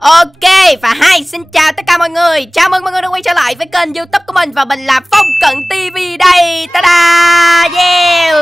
Ok, và hai xin chào tất cả mọi người. Chào mừng mọi người đã quay trở lại với kênh youtube của mình Và mình là Phong Cận TV đây. Ta-da! Yeah!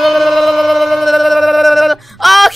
Ok.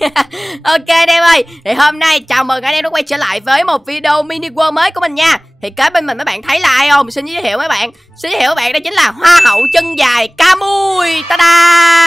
Ok anh em ơi. Thì hôm nay, chào mừng anh em đã quay trở lại với một video mini world mới của mình nha. Thì kế bên mình mấy bạn thấy là ai không? Xin giới thiệu mấy bạn. Xin giới thiệu mấy bạn đó chính là Hoa hậu chân dài Camui. Ta-da!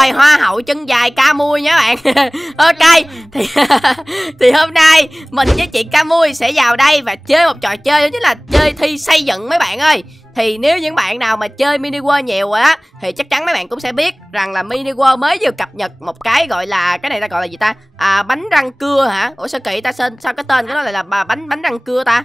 Rồi hoa hậu chân dài Camui nha bạn. Ok thì thì hôm nay mình với chị Camui sẽ vào đây và chơi một trò chơi đó chính là chơi thi xây dựng mấy bạn ơi. Thì nếu những bạn nào mà chơi mini world nhiều rồi á thì chắc chắn mấy bạn cũng sẽ biết rằng là mini world mới vừa cập nhật một cái gọi là cái này ta gọi là gì ta? À bánh răng cưa hả? Ủa sao kỳ ta? Sơn sao cái tên của nó lại là bà bánh bánh răng cưa ta?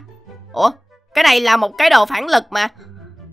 Ủa cái này là một cái đồ phản lực mà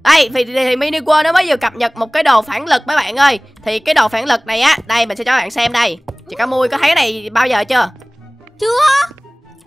đây thì, thì, thì mini world nó mới vừa cập nhật một cái đồ phản lực mấy bạn ơi. Thì cái đồ phản lực này á đây mình sẽ cho các bạn xem đây. Chị cá mui có thấy cái này bao giờ chưa? Chưa.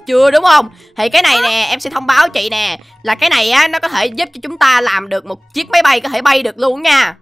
Chưa đúng không? Thì cái này nè em sẽ thông báo chị nè là cái này á nó có thể giúp cho chúng ta làm được một chiếc máy bay có thể bay được luôn nha.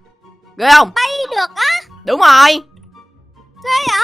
Ghê không? Bay được á? Đúng rồi. Ghê hả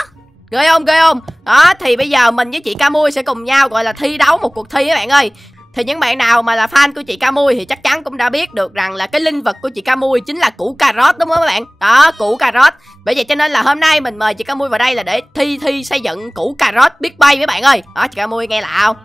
ghê không ghê không? Đó thì bây giờ mình với chị Camui sẽ cùng nhau gọi là thi đấu một cuộc thi các bạn ơi thì những bạn nào mà là fan của chị Camui thì chắc chắn cũng đã biết được rằng là cái linh vật của chị Camui chính là củ cà rốt đúng không các bạn? Đó, củ cà rốt. Bởi vậy cho nên là hôm nay mình mời chị Camui vào đây là để thi thi xây dựng củ cà rốt biết bay mấy bạn ơi. Đó chị Camui nghe lạ không?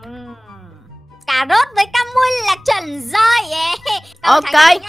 cà rốt với camui là chuẩn rồi. Yeah. Ok.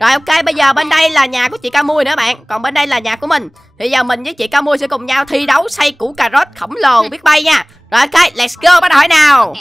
Rồi ok, bây giờ bên đây là nhà của chị Camui nữa bạn Còn bên đây là nhà của mình Thì giờ mình với chị Camui sẽ cùng nhau thi đấu xây củ cà rốt khổng lồ biết bay nha Rồi ok, let's go, bắt đầu nào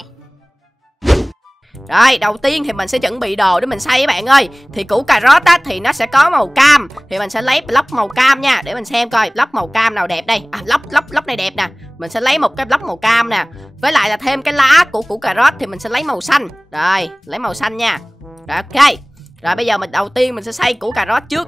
rồi đầu tiên thì mình sẽ chuẩn bị đồ để mình xây các bạn ơi. Thì củ cà rốt á thì nó sẽ có màu cam. Thì mình sẽ lấy block màu cam nha Để mình xem coi block màu cam nào đẹp đây. À block, block, block này đẹp nè. Mình sẽ lấy một cái block màu cam nè. Với lại là thêm cái lá của củ cà rốt thì mình sẽ lấy màu xanh. Rồi lấy màu xanh nha. Rồi ok. Rồi bây giờ mình đầu tiên mình sẽ xây củ cà rốt trước.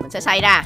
Mình sẽ xây ra.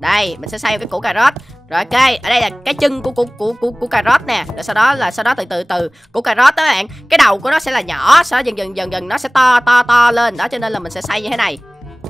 Đây mình sẽ xây cái củ cà rốt rồi ok, ở đây là cái chân của của của của, của cà rốt nè. Rồi sau đó là sau đó từ từ từ của cà rốt đó các bạn. Cái đầu của nó sẽ là nhỏ, sau đó dần dần dần dần nó sẽ to to to lên. Đó cho nên là mình sẽ xây như thế này.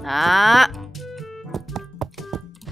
Đó.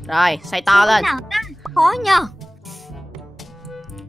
Rồi, xây to lên. Khó nhờ.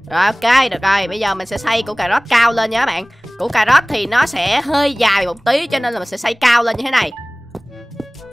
Rồi ok, được rồi, bây giờ mình sẽ xây củ cà rốt cao lên nha các bạn. Củ cà rốt thì nó sẽ hơi dài một tí cho nên là mình sẽ xây cao lên như thế này.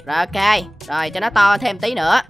Rồi ok, rồi cho nó to thêm tí nữa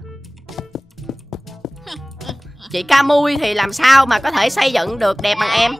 chị Camui thì làm sao mà có thể xây dựng được đẹp bằng em?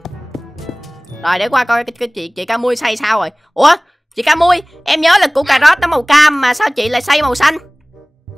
Rồi để qua coi cái, cái chị chị Camui xây sao rồi. Ủa chị Camui em nhớ là củ cà rốt nó màu cam mà sao chị lại xây màu xanh?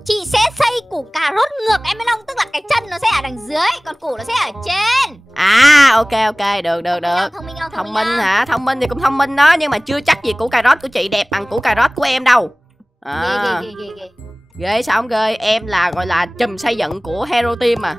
Chị sẽ xây củ cà rốt ngược em biết không tức là cái chân nó sẽ ở đằng dưới còn củ nó sẽ ở trên. À ok ok được được được. thông minh không? Thông, thông minh hả? Thông minh thì cũng thông minh đó nhưng mà chưa chắc gì củ cà rốt của chị đẹp bằng củ cà rốt của em đâu. À. ghê, ghê, ghê, ghê, ghê. ghê sao không ghê? Em là gọi là chùm xây dựng của hero team mà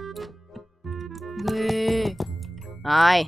ghê. Rồi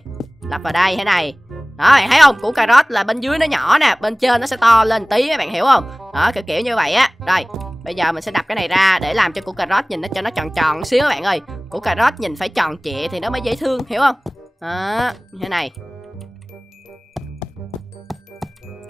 lập vào đây thế này. Đó bạn thấy không? Củ cà rốt là bên dưới nó nhỏ nè, Bên trên nó sẽ to lên tí, các bạn hiểu không? Đó, kiểu kiểu như vậy á. Rồi, Bây giờ mình sẽ đập cái này ra để làm cho củ cà rốt nhìn nó cho nó tròn tròn xíu các bạn ơi. Củ cà rốt nhìn phải tròn trịa thì nó mới dễ thương, hiểu không? Đó, Thế này.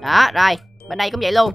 Đó, rồi, Bên đây cũng vậy luôn.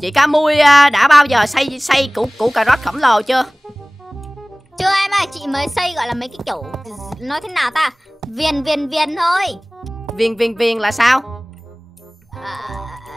Chị cá mui à, đã bao giờ xây xây củ củ cà rốt khổng lồ chưa? Chưa em ơi, chị mới xây gọi là mấy cái kiểu Nói thế nào ta? Viền viền viền thôi. Viền viền viền là sao? À,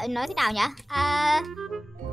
Nói thế nào nhỉ? À,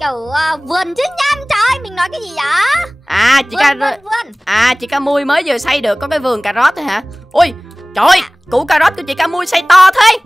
Kiểu uh, vườn chứ nhăm trời Mình nói cái gì vậy? À chị vườn, ca vườn, vườn. À chị ca mui mới vừa xây được có cái vườn cà rốt thôi hả? Ui trời à. Củ cà rốt của chị ca mui xây to thế.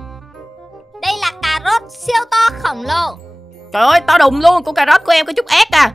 Đây là cà rốt siêu to khổng lồ. Trời ơi to đùng luôn Củ cà rốt của em có chút ép à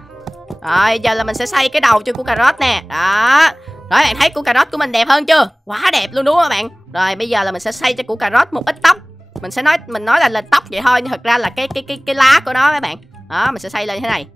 rồi giờ là mình sẽ xây cái đầu cho củ cà rốt nè. Đó. Rồi bạn thấy củ cà rốt của mình đẹp hơn chưa? Quá đẹp luôn đúng không bạn? Rồi bây giờ là mình sẽ xây cho củ cà rốt một ít tóc. Mình sẽ nói mình nói là lên tóc vậy thôi Nhưng thật ra là cái cái cái cái lá của nó các bạn. Đó mình sẽ xây lên như thế này.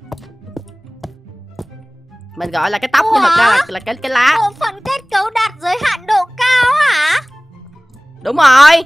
Mình gọi là cái tóc nhưng thật ra là, là cái cái lá. Bộ phận kết cấu đạt giới hạn độ cao hả? Đúng rồi.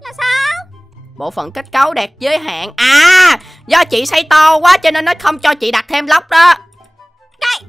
Là sao Bộ phận kết cấu đạt giới hạn. À Do chị xây to quá cho nên nó không cho chị đặt thêm lóc đó. Cái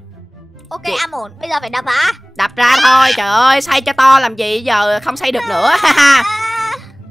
Ok chị... am ổn Bây giờ phải đập hả? Đập ra thôi. Trời ơi xây cho to làm gì Giờ không xây được nữa. Ha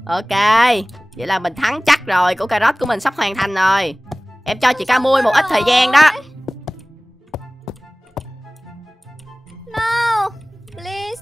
Ok Vậy là mình thắng chắc rồi. Củ cà rốt của mình sắp hoàn thành rồi. Em cho chị ca mui một ít thời gian đó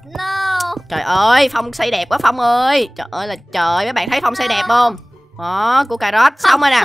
no. Trời ơi, Phong xây đẹp quá Phong ơi. Trời ơi là trời, mấy bạn thấy Phong xây đẹp không? Đó, củ cà rốt xong rồi nè.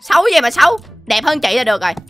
Xấu gì mà xấu? Đẹp hơn chị là được rồi.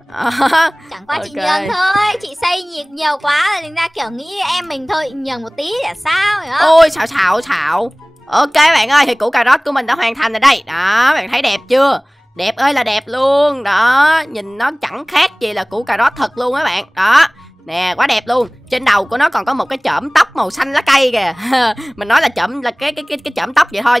Chẳng qua chị Ok. nhường thôi, chị xây nhiều, nhiều quá thành ra kiểu nghĩ em mình thôi nhường một tí là sao hiểu không? Ôi xạo xạo xạo Ok bạn ơi thì củ cà rốt của mình đã hoàn thành rồi đây Đó bạn thấy đẹp chưa Đẹp ơi là đẹp luôn Đó nhìn nó chẳng khác gì là củ cà rốt thật luôn á bạn Đó Nè quá đẹp luôn Trên đầu của nó còn có một cái chởm tóc màu xanh lá cây kìa Mình nói là chởm là cái cái cái cái chởm tóc vậy thôi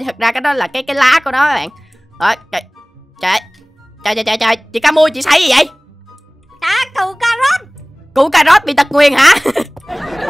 Thật ra cái đó là cái cái lá của nó các bạn Đó trời Trời Trời trời trời, trời. Chị ca mui chị thấy gì vậy Đã củ cà rốt Củ cà rốt bị tật nguyền hả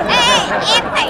Ê, em phải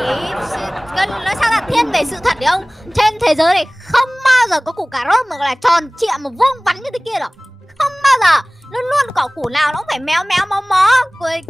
gần nói sao là thiên về sự thật đấy không? Trên thế giới này không bao giờ có củ cà rốt mà gọi là tròn trịa mà vuông vắn như thế kia đâu. Không bao giờ. Luôn luôn có củ nào nó cũng phải méo méo mó mó,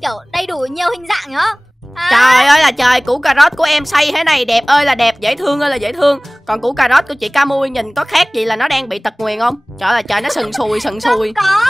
kiểu đầy đủ nhiều hình dạng nhá. À, Trời ơi là trời, củ cà rốt của em xây thế này đẹp ơi là đẹp, dễ thương ơi là dễ thương. Còn củ cà rốt của chị Camui nhìn có khác gì là nó đang bị tật nguyền không? Trời là trời nó sừng sùi sừng sùi. có.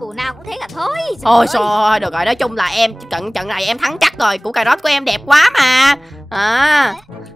Củ nào cũng thế cả thôi. Trời Ôi trời được rồi, nói chung là em trận trận này em thắng chắc rồi, củ cà rốt của em đẹp quá mà. À.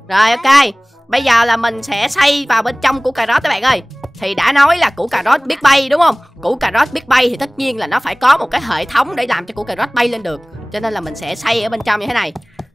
Rồi ok. Bây giờ là mình sẽ xây vào bên trong củ cà rốt các bạn ơi. Thì đã nói là củ cà rốt biết bay đúng không? Củ cà rốt biết bay thì tất nhiên là nó phải có một cái hệ thống để làm cho củ cà rốt bay lên được. Cho nên là mình sẽ xây ở bên trong như thế này.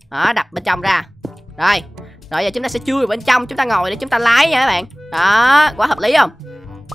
Đó, đập bên trong ra. Rồi. Rồi giờ chúng ta sẽ chui vào bên trong, chúng ta ngồi để chúng ta lái nha các bạn. Đó, quá hợp lý không?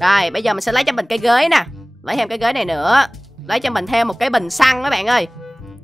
Rồi, bây giờ mình sẽ lấy cho mình cái ghế nè. Lấy thêm cái ghế này nữa. Lấy cho mình thêm một cái bình xăng các bạn ơi.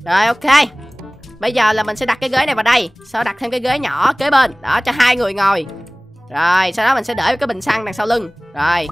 Rồi ok. Bây giờ là mình sẽ đặt cái ghế này vào đây Sau đặt thêm cái ghế nhỏ kế bên Đó cho hai người ngồi rồi sau đó mình sẽ để cái bình xăng đằng sau lưng. Rồi.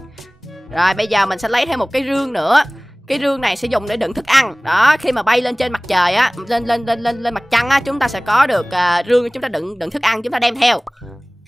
Rồi bây giờ mình sẽ lấy thêm một cái rương nữa. Cái rương này sẽ dùng để đựng thức ăn. Đó khi mà bay lên trên mặt trời á lên lên lên lên lên mặt trăng á chúng ta sẽ có được uh, rương chúng ta đựng đựng thức ăn chúng ta đem theo.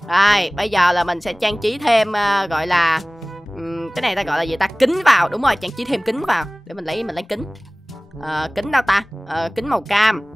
Rồi bây giờ là mình sẽ trang trí thêm uh, gọi là um, cái này ta gọi là gì ta? Kính vào. Đúng rồi trang trí thêm kính vào. Để mình lấy mình lấy kính. Uh, kính đâu ta? Uh, kính màu cam.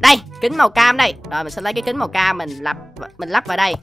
Đây kính màu cam đây. Rồi mình sẽ lấy cái kính màu cam mình lắp mình lắp vào đây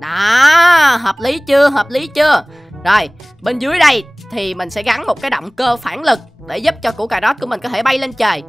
đó hợp lý chưa hợp lý chưa? Rồi bên dưới đây thì mình sẽ gắn một cái động cơ phản lực để giúp cho củ cà rốt của mình có thể bay lên trời.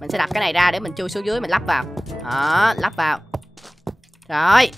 Mình sẽ đập cái này ra để mình chui xuống dưới mình lắp vào. Đó lắp vào. Rồi.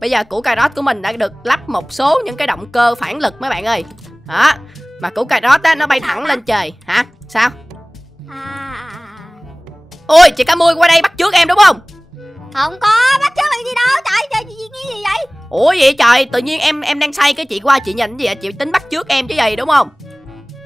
Bây giờ củ cà rốt của mình đã được lắp một số những cái động cơ phản lực mấy bạn ơi. Đó mà củ cà rốt á nó bay thẳng lên trời. Hả? Sao? À, ôi chị cá mui qua đây bắt trước em đúng không? Không có ủa vậy trời tự nhiên em em đang say cái chị qua chị nhìn gì vậy? Chị tính bắt trước em chứ gì đúng không?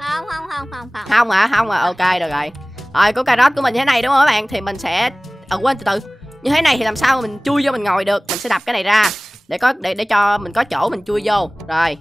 Không không không không không. Không hả? Không à ok được rồi. Rồi củ cà rốt của mình thế này đúng không các bạn? Thì mình sẽ ờ quên từ từ. Như thế này thì làm sao mình chui vô mình ngồi được? Mình sẽ đập cái này ra. Để có để để cho mình có chỗ mình chui vô. Rồi.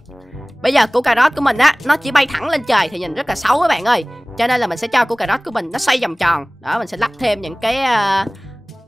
Bây giờ củ cà rốt của mình á nó chỉ bay thẳng lên trời thì nhìn rất là xấu các bạn ơi. Cho nên là mình sẽ cho củ cà rốt của mình nó xoay vòng tròn. Đó mình sẽ lắp thêm những cái uh,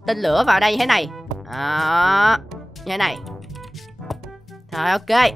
tên lửa vào đây như thế này. Đó như thế này rồi ok.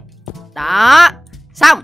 Đó xong.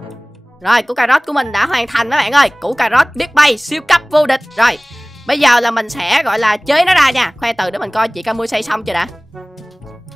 Rồi củ cà rốt của mình đã hoàn thành các bạn ơi. Củ cà rốt biết bay siêu cấp vô địch. Rồi bây giờ là mình sẽ gọi là chế nó ra nha. Khoe từ để mình coi chị Camui xây xong chưa đã.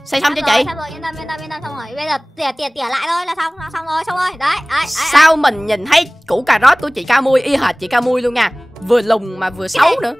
Xây xong rồi, chị. xong rồi yên tâm yên tâm yên tâm. Xong rồi bây giờ tỉa tỉa tỉa lại thôi là xong xong rồi xong rồi. Đấy đấy. Sao mình nhìn thấy củ cà rốt của chị Camui y hệt chị Camui luôn nha. Vừa lùng mà vừa xấu nữa.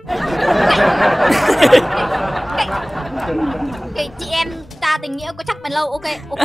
Cái chị em ta tình nghĩa có chắc bền lâu. Ok ok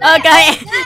Ok.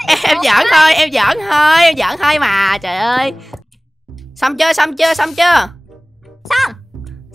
Em, em giỡn thôi em giỡn thôi em giỡn thôi mà. Trời ơi. Xong chưa xong chưa xong chưa? Xong.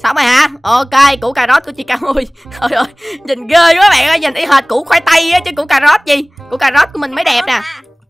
Xong rồi hả? Ok, củ cà rốt của chị Camui Trời ơi, nhìn ghê quá bạn ơi Nhìn y hệt củ khoai tây á chứ củ cà rốt gì? Củ cà rốt của mình mới đẹp nè.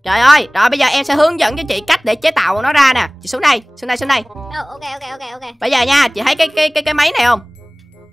Trời ơi, rồi bây giờ em sẽ hướng dẫn cho chị cách để chế tạo nó ra nè. Chị xuống đây, xuống đây, xuống đây. Ờ, ok ok ok ok. Bây giờ nha, chị thấy cái cái cái cái máy này không?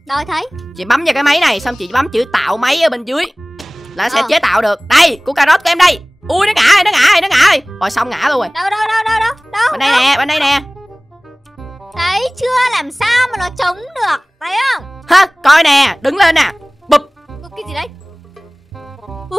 Rồi thấy. Chị bấm vào cái máy này xong chị bấm chữ tạo máy ở bên dưới. Là sẽ Ờ. chế tạo được. Đây, củ cà rốt của em đây. Ui nó ngã rồi, nó ngã rồi, nó ngã rồi. Rồi xong ngã luôn rồi. Đâu đâu đâu đâu đâu đâu Bên đây nè, bên đây nè. Thấy chưa? Làm sao mà nó chống được? Thấy không? Ha, coi nè, đứng lên nè. Bụp, Ủa, cái gì đấy? Ú,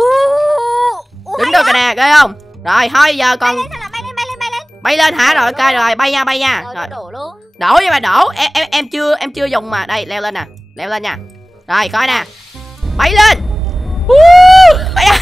đứng được rồi nè, ghê không? Rồi thôi giờ bay còn bay lên bay lên bay lên. Bay lên hả? Rồi ok rồi, bay nha, bay nha. Rồi Rồi. đổ luôn đổ cho bà, đổ. Em em em chưa em chưa dùng mà. Đây, leo lên nè. Leo lên nha. Rồi, coi nè. Bay lên. Bay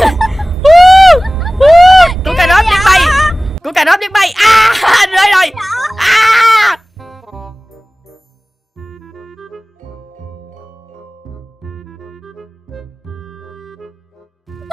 của cà rốt biết bay. Của cà rốt biết bay. À rơi rồi. À!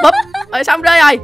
Búp. Rồi xong, rơi rồi.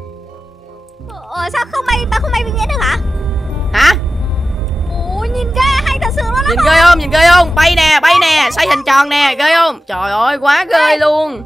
Ủa, sao không bay ba không bay với nghĩa được hả? Nhìn ghê không? Nhìn ghê không? Bay nè bay nè xoay hình tròn nè ghê không? Trời ơi quá ghê luôn.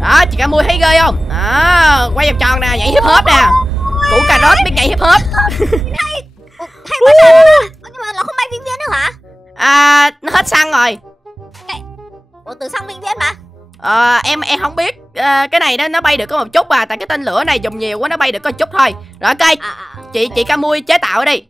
Đó chị ca mui thấy ghê không? Đó quay vòng tròn nè nhảy hip hop nè. Củ cà rốt biết nhảy hip hop. hay quá trời nhưng mà nó không bay vĩnh viễn được hả? À nó hết xăng rồi. Ủa từ xong vĩnh viễn mà. Ờ, em em không biết Ờ, cái này nó nó bay được có một chút à tại cái tên lửa này dùng nhiều quá nó bay được có một chút thôi. Rồi ok. À, à, chị chị ca mui chế tạo đi.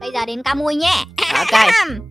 Bây giờ đến ca mui nhé ok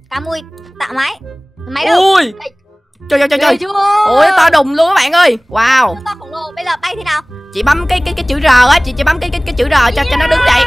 Ca mui tạo máy. Máy đâu ui. Trời trời trời trời. Ui to đùng luôn các bạn ơi. Wow. To khổng lồ bây giờ bay thế nào? Chị bấm cái cái cái chữ r á chị chị bấm cái cái cái chữ r cho cho nó đứng dậy.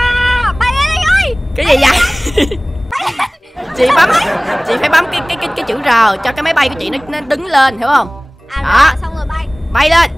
Bay lên anh ơi. Cái gì vậy? Chị bấm chị phải bấm cái cái cái cái chữ r cho cái máy bay của chị nó nó đứng lên hiểu không? À Đó. rồi, xong rồi bay. Bay lên.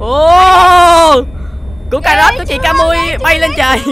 Ồ. Củ cà rốt của chị ca mui bay lên trời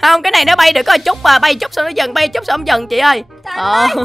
không cái này nó bay được có chút mà bay chút xong nó dần bay chút xong dần chị ơi. Ờ.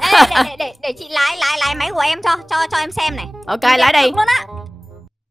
Ê, để, để, để, để chị lái lái lái máy của em cho cho cho em xem này. Ok Đẹp lái đi. luôn á.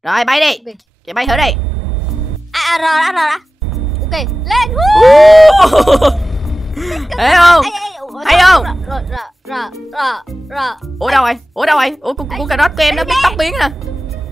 Rồi bay đi. Chị bay thử đi. À, à rồi đã rồi. Đã ok lên thấy không? Thấy không? rồi rồi rồi rồi rồi ủa đâu rồi? Ủa đâu rồi? Ủa củ, củ cà rốt của em nó biết tóc biến nè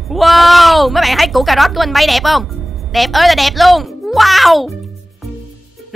wow mấy bạn thấy củ cà rốt của mình bay đẹp không? Đẹp ơi là đẹp luôn. Wow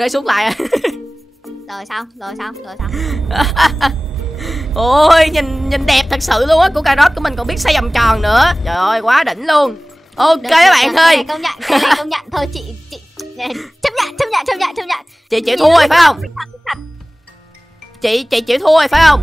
rơi xuống lại à. rồi xong rồi xong rồi xong. Ôi nhìn nhìn đẹp thật sự luôn á. Củ cà rốt của mình còn biết xoay vòng tròn nữa. Trời ơi quá đỉnh luôn. Ok Được, các được, bạn ơi. công nhận cái này công nhận. Thôi chị chị chấp nhận chấp nhận chấp nhận chấp nhận. Chị chịu thua rồi phải không? chị chị chịu thua rồi phải không?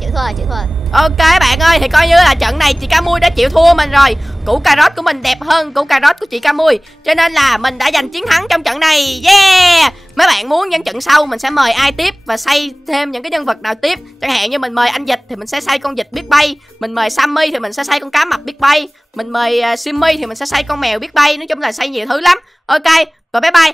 Chịu thua rồi chịu thua rồi. Ok các bạn ơi thì coi như là trận này chị Camui đã chịu thua mình rồi Củ cà rốt của mình đẹp hơn củ cà rốt của chị Camui. Cho nên là mình đã giành chiến thắng trong trận này. Yeah! Mấy bạn muốn những trận sau mình sẽ mời ai tiếp Và xây thêm những cái nhân vật nào tiếp? Chẳng hạn như mình mời anh Dịch thì mình sẽ xây con dịch biết bay. Mình mời Sammy thì mình sẽ xây con cá mập biết bay. Mình mời uh, Simmy thì mình sẽ xây con mèo biết bay. Nói chung là xây nhiều thứ lắm. Ok và bye bye.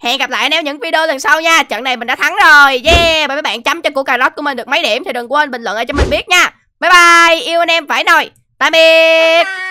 Hẹn gặp lại anh em những video lần sau nha. Trận này mình đã thắng rồi. Yeah! Và mấy bạn chấm cho củ cà rốt của mình được mấy điểm Thì đừng quên bình luận ở cho mình biết nha. Bye bye, yêu anh em phải nồi. Tạm biệt. Bye.